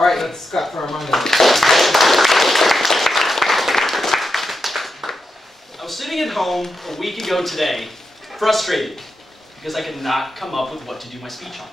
All right, let's Scott for Armando. I was sitting at home a week ago today, frustrated, because I could not come up with what to do my speech on.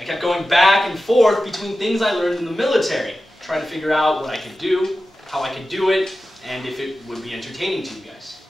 I kept going back and forth between things I learned in the military, trying to figure out what I could do, how I could do it, and if it would be entertaining to you guys.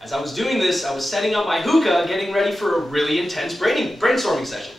As I was doing this, I was setting up my hookah, getting ready for a really intense brainstorming session.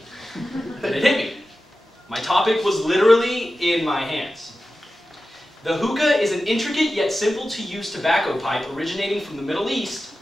then it hit me. My topic was literally in my hands. The hookah is an intricate yet simple to use tobacco pipe originating from the Middle East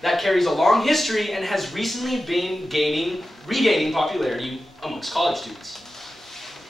that carries a long history and has recently been gaining, regaining popularity amongst college students.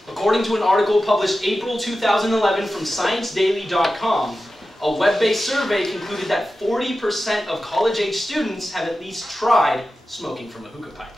According to an article published April 2011 from ScienceDaily.com, a web-based survey concluded that 40% of college-age students have at least tried smoking from a hookah pipe.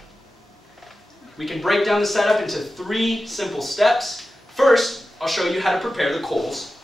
We can break down the setup into three simple steps. First, I'll show you how to prepare the coals.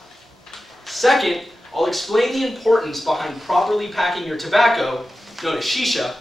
Second, I'll explain the importance behind properly packing your tobacco, known as shisha.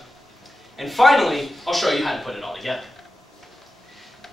And finally, I'll show you how to put it all together.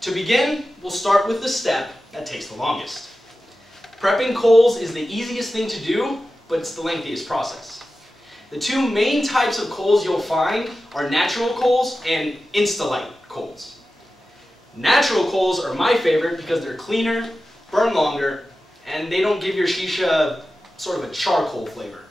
To begin, we'll start with the step that takes the longest. Prepping coals is the easiest thing to do, but it's the lengthiest process. The two main types of coals you'll find are natural coals and Instalight coals. Natural coals are my favorite because they're cleaner, burn longer, and they don't give your shisha sort of a charcoal flavor.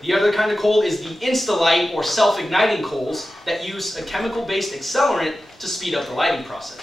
The other kind of coal is the Instalight or self-igniting coals that use a chemical-based accelerant to speed up the lighting process.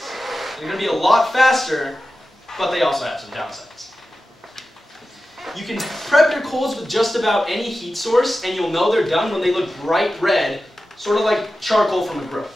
They're going to be a lot faster, but they also have some downsides. You can prep your coals with just about any heat source and you'll know they're done when they look bright red, sort of like charcoal from a grill.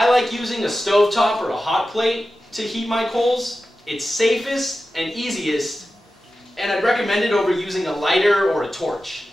I like using a stovetop or a hot plate to heat my coals. It's safest and easiest, and I'd recommend it over using a lighter or a torch.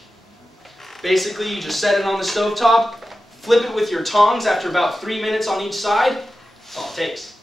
Basically, you just set it on the stovetop, flip it with your tongs after about three minutes on each side, that's all it takes.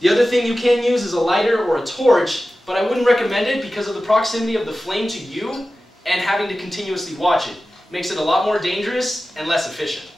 The other thing you can use is a lighter or a torch, but I wouldn't recommend it because of the proximity of the flame to you and having to continuously watch it. it makes it a lot more dangerous and less efficient.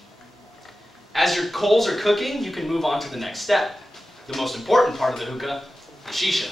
As your coals are cooking, you can move on to the next step. The most important part of the hookah, the shisha.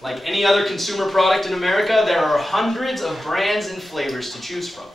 Like any other consumer product in America, there are hundreds of brands and flavors to choose from.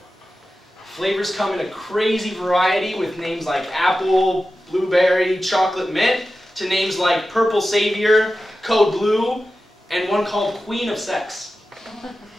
Flavors come in a crazy variety with names like apple, blueberry, chocolate mint, to names like Purple Savior, Code Blue, and one called Queen of Sex.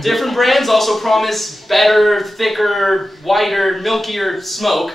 Different brands also promise better, thicker, whiter, milkier smoke.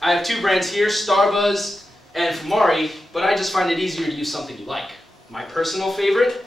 I have two brands here, Starbuzz and Fumari, but I just find it easier to use something you like. My personal favorite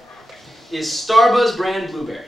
is Starbuzz brand Blueberry.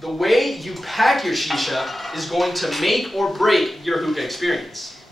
The way you pack your shisha is going to make or break your hookah experience.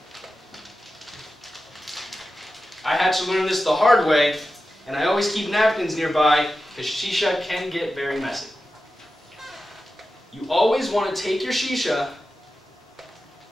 I had to learn this the hard way, and I always keep napkins nearby because shisha can get very messy. You always want to take your shisha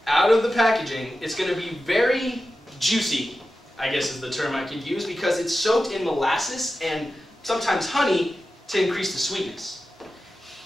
out of the packaging. It's going to be very juicy, I guess is the term I could use, because it's soaked in molasses and sometimes honey to increase the sweetness.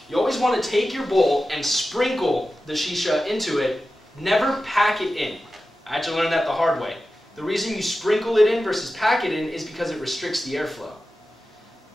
You always want to take your bowl and sprinkle the shisha into it, never pack it in. I had to learn that the hard way. The reason you sprinkle it in versus pack it in is because it restricts the airflow.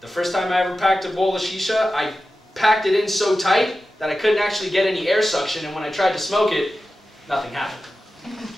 The first time I ever packed a bowl of shisha, I packed it in so tight that I couldn't actually get any air suction, and when I tried to smoke it, nothing happened.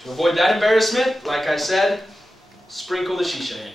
to avoid that embarrassment, like I said, sprinkle the shisha in.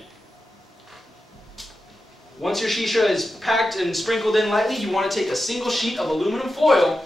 Once your shisha is packed and sprinkled in lightly, you want to take a single sheet of aluminum foil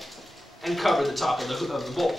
and cover the top of the, of the bowl.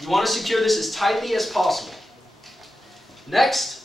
You want to secure this as tightly as possible. Next,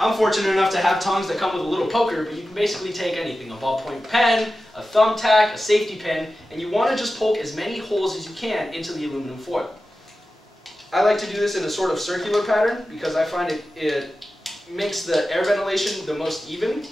I'm fortunate enough to have tongs that come with a little poker, but you can basically take anything, a ballpoint pen, a thumbtack, a safety pin, and you want to just poke as many holes as you can into the aluminum foil. I like to do this in a sort of circular pattern because I find it, it makes the air ventilation the most even.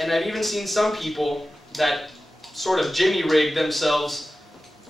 And I've even seen some people that sort of jimmy rig themselves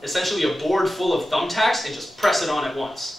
essentially a board full of thumbtacks and just press it on at once.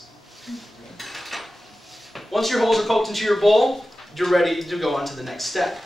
Once your holes are poked into your bowl, you're ready to go on to the next step.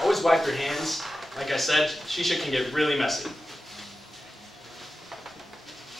Always wipe your hands Like I said, shisha can get really messy.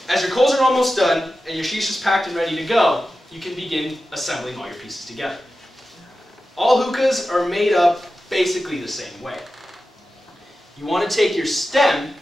As your coals are almost done and your shisha is packed and ready to go, you can begin assembling all your pieces together. All hookahs are made up basically the same way. You want to take your stem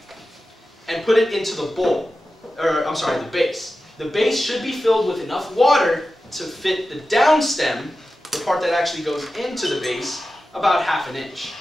and put it into the bowl, or I'm sorry, the base. The base should be filled with enough water to fit the down stem, the part that actually goes into the base, about half an inch.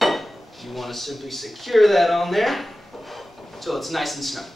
You want to simply secure that on there until it's nice and snug.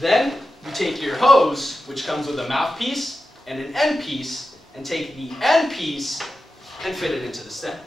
Then you take your hose, which comes with a mouthpiece and an end piece, and take the end piece and fit it into the stem.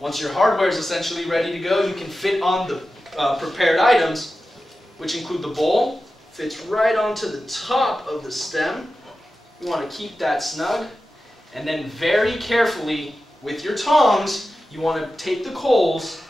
Once your hardware is essentially ready to go, you can fit on the uh, prepared items, which include the bowl, fits right onto the top of the stem. You want to keep that snug. And then very carefully, with your tongs, you want to take the coals.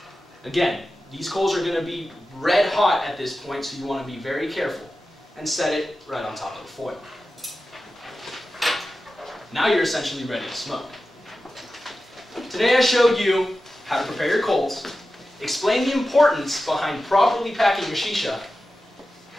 Again, these coals are going to be red hot at this point, so you want to be very careful. And set it right on top of the foil. Now you're essentially ready to smoke. Today I showed you how to prepare your coals, explained the importance behind properly packing your shisha,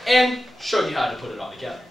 and showed you how to put it all together.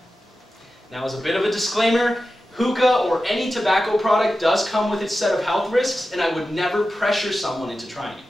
Now as a bit of a disclaimer, hookah or any tobacco product does come with its set of health risks, and I would never pressure someone into trying it.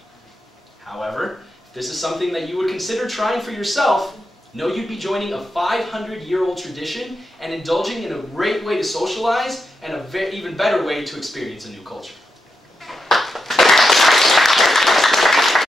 However, if this is something that you would consider trying for yourself, know you'd be joining a 500-year-old tradition and indulging in a great way to socialize and a even better way to experience a new culture.